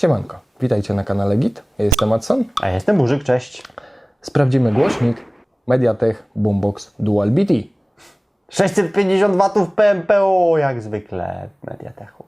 Siemanko, witajcie na kanale Git. Ja jestem Matson. A ja jestem Burzyk, cześć. Sprawdzimy głośnik Mediatek Boombox Dual BT. 650 watów PMPO, jak zwykle w Mediatechu.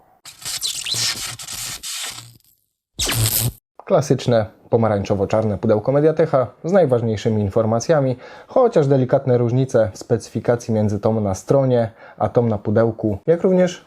Klasyczne pomarańczowo-czarne pudełko Mediatecha z najważniejszymi informacjami, chociaż delikatne różnice w specyfikacji między tą na stronie, a tą na pudełku, jak również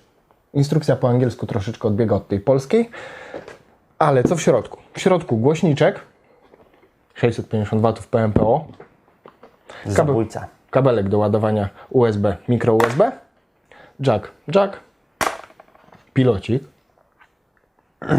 instrukcja po angielsku troszeczkę odbiega od tej polskiej. Ale co w środku? W środku głośniczek 650 W PMPO, Zabójca. kabelek do ładowania USB, mikro USB, jack, jack, pilocik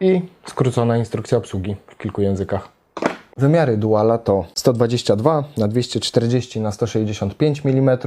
i skrócona instrukcja obsługi w kilku językach. Wymiary Duala to 122 na 240 na 165 mm,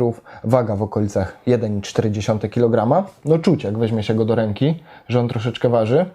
waga w okolicach 1,4 kg. No czuć, jak weźmie się go do ręki, że on troszeczkę waży.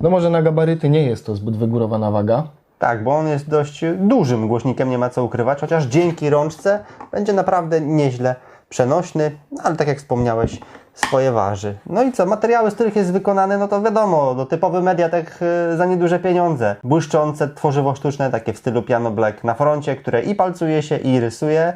No może na gabaryty nie jest to zbyt wygórowana waga, Tak, bo on jest dość dużym głośnikiem, nie ma co ukrywać, chociaż dzięki rączce będzie naprawdę nieźle przenośny, no, ale tak jak wspomniałeś, swoje waży. No i co, materiały, z których jest wykonany, no to wiadomo, do typowy Mediatek y, za nieduże pieniądze. Błyszczące tworzywo sztuczne, takie w stylu piano black na froncie, które i palcuje się, i rysuje.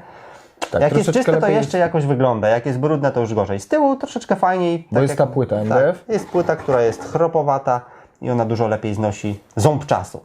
Tak, jak jest czyste, to jeszcze jakoś wygląda. Jak jest brudne, to już gorzej. Z tyłu troszeczkę fajniej. Bo jest ta płyta MDF. Tak, jest płyta, która jest chropowata i ona dużo lepiej znosi ząb czasu.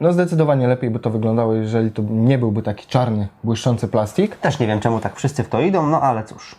No zdecydowanie lepiej by to wyglądało, jeżeli to nie byłby taki czarny, błyszczący plastik. Też nie wiem, czemu tak wszyscy w to idą, no ale cóż.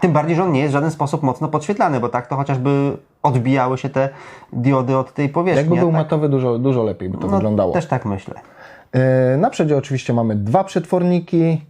Tym bardziej, że on nie jest w żaden sposób mocno podświetlany, bo tak to chociażby odbijały się te diody od tej powierzchni. Jakby był tak, matowy, dużo, dużo lepiej by to no, wyglądało. Też tak myślę. E, Na przodzie oczywiście mamy dwa przetworniki,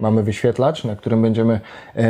mamy wyświetlacz, na którym będziemy e,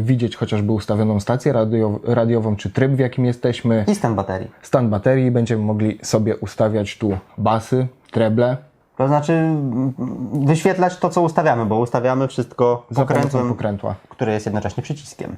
widzieć chociażby ustawioną stację radio, radiową, czy tryb, w jakim jesteśmy, I stan baterii. stan baterii, będziemy mogli sobie ustawiać tu basy, treble, To znaczy mm, wyświetlać to, co ustawiamy, bo ustawiamy wszystko za pomocą pokrętłem, pokrętła. które jest jednocześnie przyciskiem.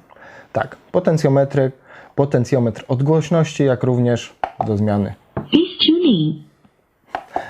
Tak, potencjometry, potencjometr odgłośności, jak również do zmiany.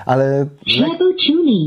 Ale.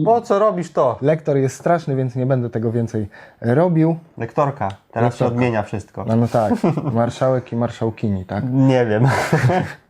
Po co robisz to? lektor jest straszny, więc nie będę tego więcej robił. Lektorka. Teraz się Lektorka. odmienia wszystko. No, no tak, marszałek i marszałkini, tak? Nie wiem.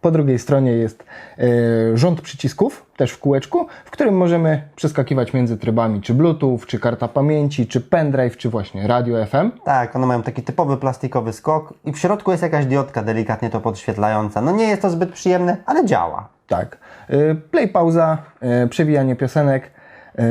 Po drugiej stronie jest e, rząd przycisków, też w kółeczku, w którym możemy przeskakiwać między trybami, czy Bluetooth, czy karta pamięci, czy pendrive, czy właśnie radio FM. Tak, one mają taki typowy plastikowy skok i w środku jest jakaś diodka delikatnie to podświetlająca. No nie jest to zbyt przyjemne, ale działa. Tak. E, Play, pauza, e, przewijanie piosenek,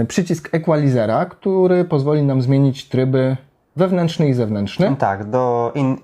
przycisk equalizera, który pozwoli nam zmienić tryby wewnętrzny i zewnętrzny. Tak, do, in,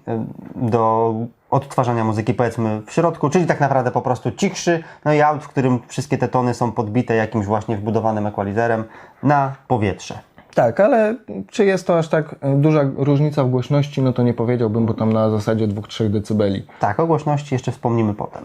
do odtwarzania muzyki powiedzmy w środku, czyli tak naprawdę po prostu cichszy, no i out, w którym wszystkie te tony są podbite jakimś właśnie wbudowanym equalizerem na powietrze. Tak, ale czy jest to aż tak e, duża różnica w głośności, no to nie powiedziałbym, bo tam na zasadzie 2-3 dB. Tak, o głośności jeszcze wspomnimy potem.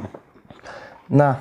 Na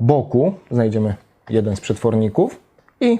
boku znajdziemy jeden z przetworników i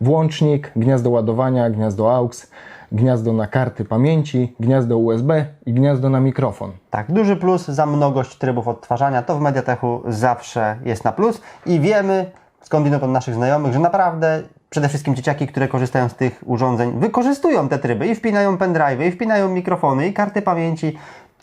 włącznik, gniazdo ładowania, gniazdo AUX, gniazdo na karty pamięci, gniazdo USB i gniazdo na mikrofon. Tak, duży plus za mnogość trybów odtwarzania, to w Mediatechu zawsze jest na plus i wiemy skądinąd od naszych znajomych, że naprawdę przede wszystkim dzieciaki, które korzystają z tych urządzeń, wykorzystują te tryby i wpinają pendrive, i wpinają mikrofony, i karty pamięci.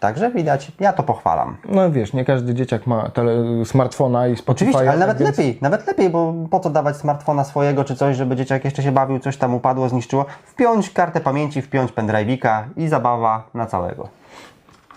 Także widać, ja to pochwalam. No wiesz, nie każdy dzieciak ma tele, smartfona i Spotify. Oczywiście, ale nawet więc lepiej, nawet lepiej, bo po co dawać smartfona swojego czy coś, żeby dzieciak jeszcze się bawił, coś tam upadło, zniszczyło. Wpiąć kartę pamięci, wpiąć pendrive'ika i zabawa na całego.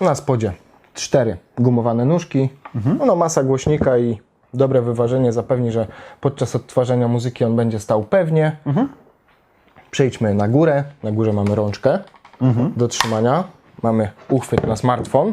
Na spodzie cztery gumowane nóżki, no masa głośnika i dobre wyważenie zapewni, że podczas odtwarzania muzyki on będzie stał pewnie. Przejdźmy na górę. Na górze mamy rączkę do trzymania. Mamy uchwyt na smartfon.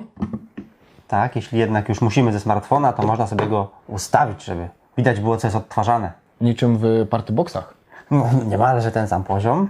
Tak, jeśli jednak już musimy ze smartfona, to można sobie go ustawić, żeby widać było, co jest odtwarzane. Niczym w partyboxach. No, niemalże ten sam poziom.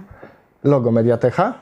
Logo Mediatecha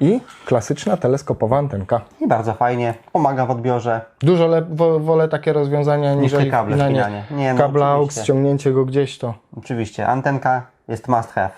i klasyczna teleskopowa antenka. I bardzo fajnie, pomaga w odbiorze. Dużo le- wo- wolę takie rozwiązania Niż kable wpinanie. Nie, no, Kabla AUX, ściągnięcie go gdzieś to. Oczywiście, antenka jest must have.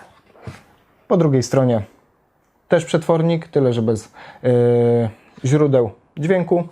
Po drugiej stronie też przetwornik, tyle że bez yy, źródeł dźwięku.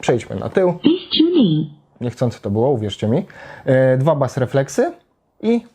Przejdźmy na tył. Niechcący to było, uwierzcie mi. Yy, dwa bas refleksy i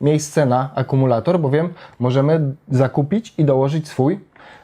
miejsce na akumulator, bowiem możemy zakupić i dołożyć swój,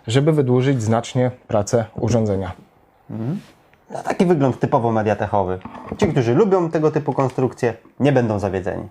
żeby wydłużyć znacznie pracę urządzenia. No, taki wygląd typowo mediatechowy. Ci, którzy lubią tego typu konstrukcje, nie będą zawiedzeni.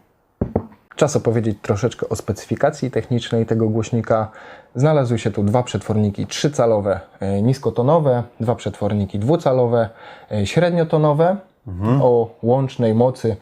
Czas opowiedzieć troszeczkę o specyfikacji technicznej tego głośnika. Znalazły się tu dwa przetworniki trzycalowe, e, niskotonowe, dwa przetworniki dwucalowe, e, średniotonowe o łącznej mocy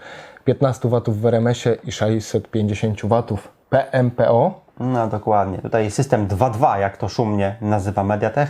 15 W w RMS-ie i 650 W PMPO. No dokładnie. Tutaj system 2.2, jak to szumnie nazywa Mediatek,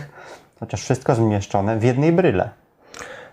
chociaż wszystko zmieszczone w jednej bryle.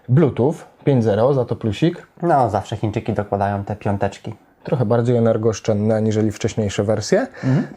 Bluetooth 5.0, za to plusik. No, zawsze Chińczyki dokładają te piąteczki. Trochę bardziej energooszczędne aniżeli wcześniejsze wersje.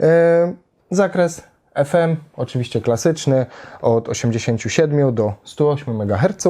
E, zakres FM, oczywiście klasyczny, od 87 do 108 MHz.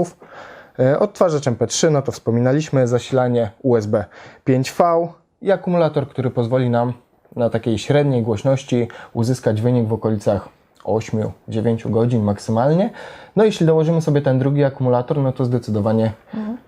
Odtwarzacz MP3, no to wspominaliśmy, zasilanie USB 5V i akumulator, który pozwoli nam na takiej średniej głośności uzyskać wynik w okolicach 8-9 godzin maksymalnie. No jeśli dołożymy sobie ten drugi akumulator, no to zdecydowanie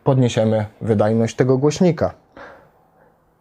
podniesiemy wydajność tego głośnika.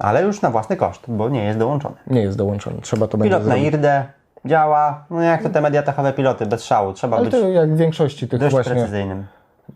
Ale już na własny koszt, bo nie jest dołączony. Nie jest dołączony. Trzeba to będzie Pilot na zrobić. IRDE działa, no jak to te mediatechowe piloty, bez szału. Trzeba Ale być to jak w większości tych właśnie precyzyjnym.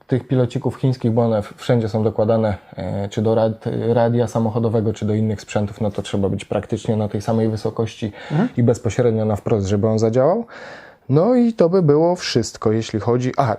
tych pilocików chińskich, bo one wszędzie są dokładane e, czy do rad, radia samochodowego, czy do innych sprzętów, no to trzeba być praktycznie na tej samej wysokości i bezpośrednio na wprost, żeby on zadziałał. No i to by było wszystko, jeśli chodzi... Aha,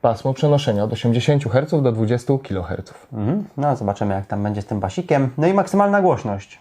pasmo przenoszenia od 80 Hz do 20 kHz. Mhm. No zobaczymy jak tam będzie z tym basikiem. No i maksymalna głośność.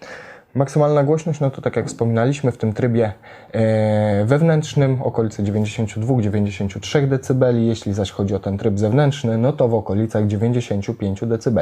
Maksymalna głośność, no to tak jak wspominaliśmy, w tym trybie e, wewnętrznym okolice 92-93 dB, jeśli zaś chodzi o ten tryb zewnętrzny, no to w okolicach 95 dB.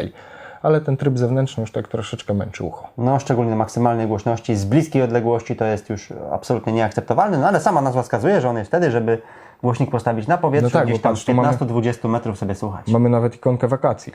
Ale ten tryb zewnętrzny już tak troszeczkę męczy ucho. No szczególnie na maksymalnej głośności z bliskiej odległości to jest już absolutnie nieakceptowalne, no ale sama nazwa wskazuje, że on jest wtedy, żeby głośnik postawić na powietrzu, No tak, gdzieś tam patrz, z tu mamy- 15-20 metrów sobie słuchać. Mamy nawet ikonkę wakacji.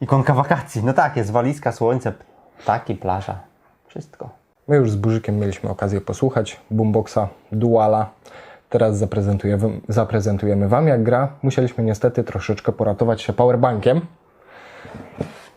Ikonka wakacji, no tak, jest walizka, słońce, ptaki, plaża, wszystko. My już z Burzykiem mieliśmy okazję posłuchać Boomboxa Duala. Teraz zaprezentujemy, zaprezentujemy Wam jak gra. Musieliśmy niestety troszeczkę poratować się powerbankiem.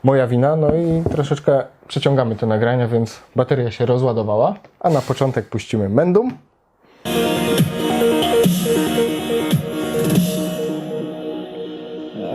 Moja wina, no i troszeczkę przeciągamy te nagrania, więc bateria się rozładowała. A na początek puścimy Mendum.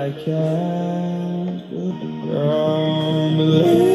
I can't become this.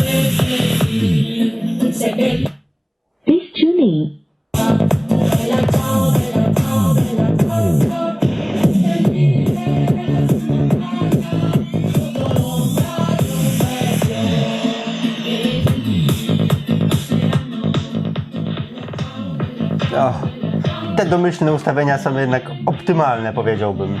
Te domyślne ustawienia są jednak optymalne, powiedziałbym.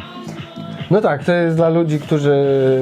No tak, to jest dla ludzi, którzy,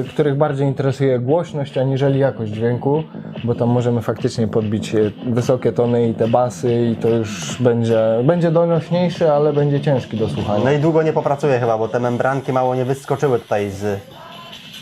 których bardziej interesuje głośność aniżeli jakość dźwięku, bo tam możemy faktycznie podbić wysokie tony i te basy i to już będzie, będzie donośniejszy, ale będzie ciężki do słuchania. No i długo nie popracuję chyba, bo te membranki mało nie wyskoczyły tutaj z,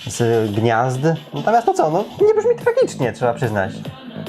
z gniazd. Natomiast to co, no nie brzmi tragicznie, trzeba przyznać.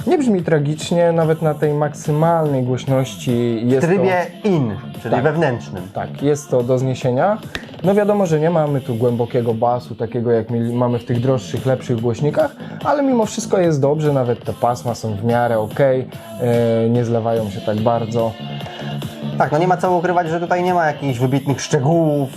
Nie brzmi tragicznie, nawet na tej maksymalnej głośności W jest trybie in, czyli Tak. wewnętrznym. to, tak, jest to do zniesienia. No wiadomo, że nie mamy tu głębokiego basu, takiego jak mieli, mamy w tych droższych, lepszych głośnikach, ale mimo wszystko jest dobrze, nawet te pasma są w miarę ok, nie zlewają się tak bardzo. Tak, no nie ma co ukrywać, że tutaj nie ma jakichś wybitnych szczegółów,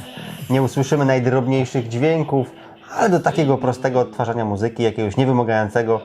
nie usłyszymy najdrobniejszych dźwięków, ale do takiego prostego odtwarzania muzyki, jakiegoś niewymagającego,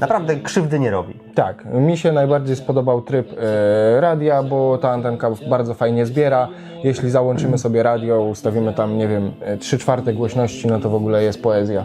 naprawdę krzywdy nie robi. Tak, mi się najbardziej spodobał tryb e, radia, bo ta antenka bardzo fajnie zbiera. Jeśli załączymy sobie radio, ustawimy tam, nie wiem, 3 czwarte głośności, no to w ogóle jest poezja.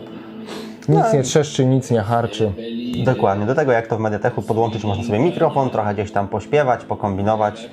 Nic nie trzeszczy, nic nie harczy. Dokładnie. Do tego jak to w Mediatechu podłączyć można sobie mikrofon, trochę gdzieś tam pośpiewać, pokombinować.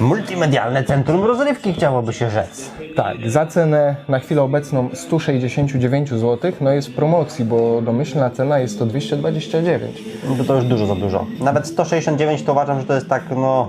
Multimedialne centrum rozrywki chciałoby się rzec. Tak, za cenę na chwilę obecną 169 zł, no jest w promocji, bo domyślna cena jest to 229. No to, to już dużo za dużo. Nawet 169 to uważam, że to jest tak no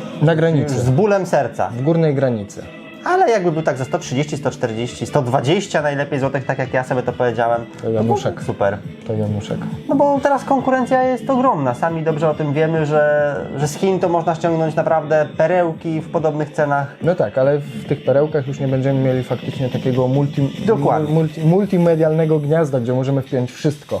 Na granicy, z bólem serca. w górnej granicy. Ale jakby był tak za 130, 140, 120 najlepiej złotych, tak jak ja sobie to powiedziałem. To Januszek. Super. To Januszek. No bo teraz konkurencja jest ogromna. Sami dobrze o tym wiemy, że, że z Chin to można ściągnąć naprawdę perełki w podobnych cenach. No tak, ale w tych perełkach już nie będziemy mieli faktycznie takiego multi, Dokładnie. multi, multimedialnego gniazda, gdzie możemy wpiąć wszystko.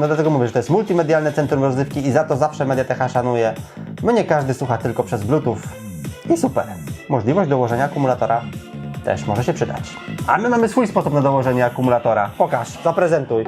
No dlatego mówię, że to jest multimedialne centrum rozrywki i za to zawsze Mediatecha szanuje. Bo nie każdy słucha tylko przez Bluetooth. I super. Możliwość dołożenia akumulatora też może się przydać. A my mamy swój sposób na dołożenie akumulatora. Pokaż, zaprezentuj.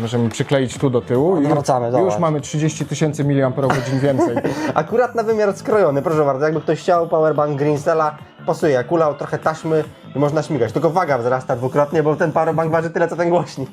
Możemy przykleić tu do tyłu i Odwracamy, już zobacz. mamy 30 tysięcy mAh więcej. Akurat na wymiar skrojony, proszę bardzo. Jakby ktoś chciał powerbank Greensela, pasuje. Kulał trochę taśmy i można śmigać. Tylko waga wzrasta dwukrotnie, bo ten powerbank waży tyle, co ten głośnik.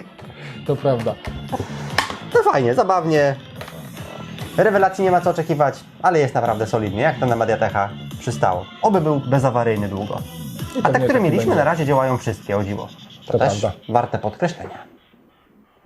To prawda. No fajnie, zabawnie. Rewelacji nie ma co oczekiwać, ale jest naprawdę solidnie, jak to na Mediatecha przystało. Oby był bezawaryjny długo. A te, które mieliśmy, będzie. na razie działają wszystkie, o dziwo. To, To też prawda. warte podkreślenia.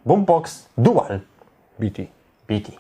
Boombox Dual BT. BT.